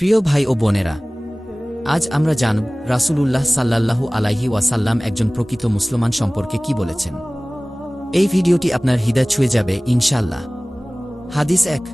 প্রিয় ভাই ও বোনেরা, আজ আমরা জানব রাসূলুল্লাহ সাল্লাল্লাহু আলাইহি ওয়াসাল্লাম একজন প্রকৃত মুসলমান সম্পর্কে কি বলেছেন। এই ভিডিওটি আপনার হৃদয় ছুঁয়ে যাবে ইনশাল্লাহ হাদিস এক।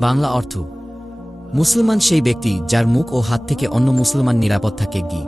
বাংলা অর্থ, মুসলমান সেই ব্যক্তি যার মুখ ও হাত থেকে অন্য মুসলমান নিরাপদ থাকে গি।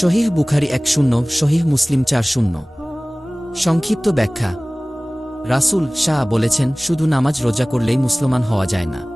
শহীহ বুখারি এক শূন্য শহীহ মুসলিম চার শূন্য। সংক্ষিপ্ত ব্যাখ্যা, রাসূল শাহ বলেছেন, শুধু নামাজ রোজা করলেই মুসলমান হওয়া যায় না।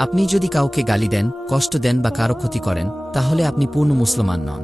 আপনি যদি কাউকে গালি দেন, কষ্ট দেন বা কারও ক্ষতি করেন, তাহলে আপনি পূর্ণ মুসলমান নন।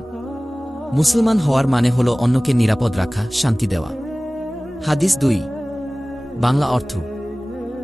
মুসলমান হওয়ার মানে হল অন্যকে নিরাপদ রাখা, শান্তি দেওয়া। হাদিস দুই। বাংলা অর্থ,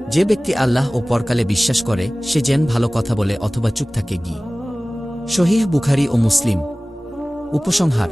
যে ব্যক্তি আল্লাহ ও পরকালে বিশ্বাস করে, সে যেন ভালো কথা বলে অথবা চুপ থাকে গি শহীহ বুখারি ও মুসলিম। উপসংহার,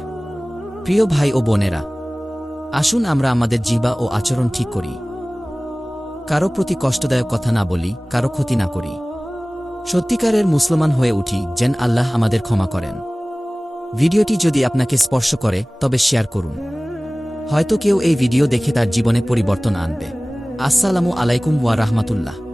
প্রিয় ভাই ও বোনেরা, আসুন আমরা আমাদের জিবা ও আচরণ ঠিক করি। কারও প্রতি কষ্টদায়ক কথা না বলি, কারও ক্ষতি না করি। সত্যিকারের মুসলমান হয়ে উঠি যেন আল্লাহ আমাদের ক্ষমা করেন। ভিডিওটি যদি আপনাকে স্পর্শ করে, তবে শেয়ার করুন। হয়তো কেউ এই ভিডিও দেখে তার জীবনে পরিবর্তন আনবে। আসসালামু আলাইকুম ওয়া রাহমাতুল্লাহ।